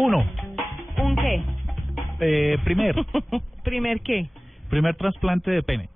Uno, ¿Un qué? eh, primer, ¿Primer qué? primer trasplante de pene.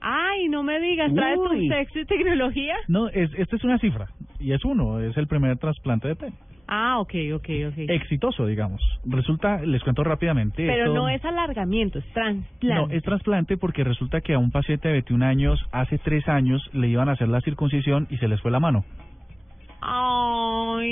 Ay, no me digas, ¿traes tu Uy. sexo y tecnología? No, es, esta es una cifra, y es uno, es el primer trasplante de pene. Ah, ok, ok, ok. Exitoso, digamos. Resulta, les cuento rápidamente. Pero esto- no es alargamiento, es trasplante. No, es trasplante porque resulta que a un paciente de 21 años, hace tres años, le iban a hacer la circuncisión y se les fue la mano.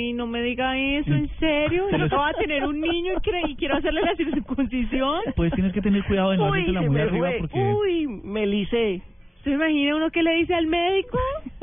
Ay, no me diga eso, ¿en serio? Se Yo acabo de tener un niño y, quiero hacerle la circuncisión. Pues tienes que tener cuidado de no Uy, hacérsela se muy arriba porque... Uy, me licé. ¿Se imagina uno que le dice al médico?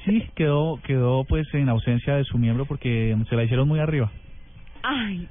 Sí, quedó, quedó pues en ausencia de su miembro porque se la hicieron muy arriba. Ay,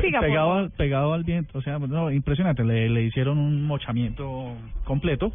siga, por pegado, al- pegado al viento, o sea, no, impresionante, le, le hicieron un mochamiento completo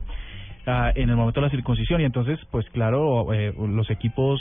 ah, en el momento de la circuncisión y entonces, pues claro, eh, los equipos,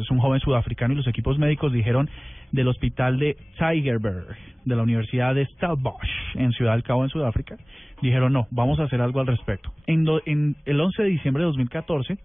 es un joven sudafricano y los equipos médicos dijeron del hospital de Tigerberg, de la Universidad de Stellenbosch, en Ciudad del Cabo, en Sudáfrica, dijeron no, vamos a hacer algo al respecto. En, do- en el 11 de diciembre de 2014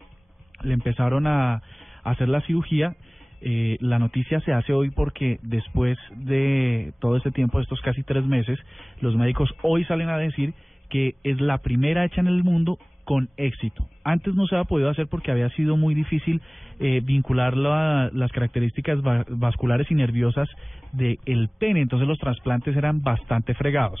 le empezaron a, hacer la cirugía. Eh, la noticia se hace hoy porque después de todo este tiempo, estos casi tres meses, los médicos hoy salen a decir que es la primera hecha en el mundo con éxito. Antes no se había podido hacer porque había sido muy difícil eh, vincular la- las características va- vasculares y nerviosas del pene, entonces los trasplantes eran bastante fregados.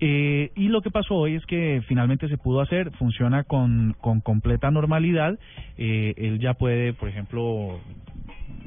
Eh, y lo que pasó hoy es que finalmente se pudo hacer, funciona con, con completa normalidad. Eh, él ya puede, por ejemplo,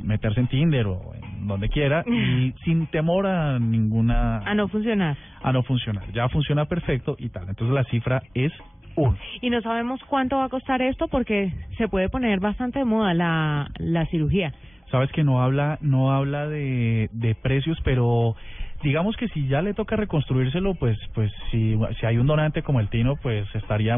meterse en Tinder o en donde quiera y sin temor a ninguna A no funcionar. a no funcionar. Ya funciona perfecto y tal. Entonces la cifra es uno. Y no sabemos cuánto va a costar esto porque se puede poner bastante de moda la, la cirugía. Sabes que no habla no habla de, de precios, pero digamos que si ya le toca reconstruírselo, pues pues si si hay un donante como el Tino, pues estaría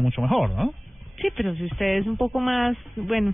mucho mejor, ¿no? Sí, pero si usted es un poco más, bueno,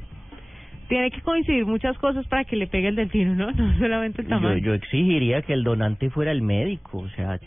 tiene que coincidir muchas cosas para que le pegue el delfino, ¿no? No solamente el Yo, tamaño. yo exigiría que el donante fuera el médico, o sea,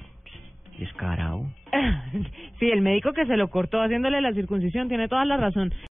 descarado. Sí, el médico que se lo cortó haciéndole la circuncisión tiene toda la razón.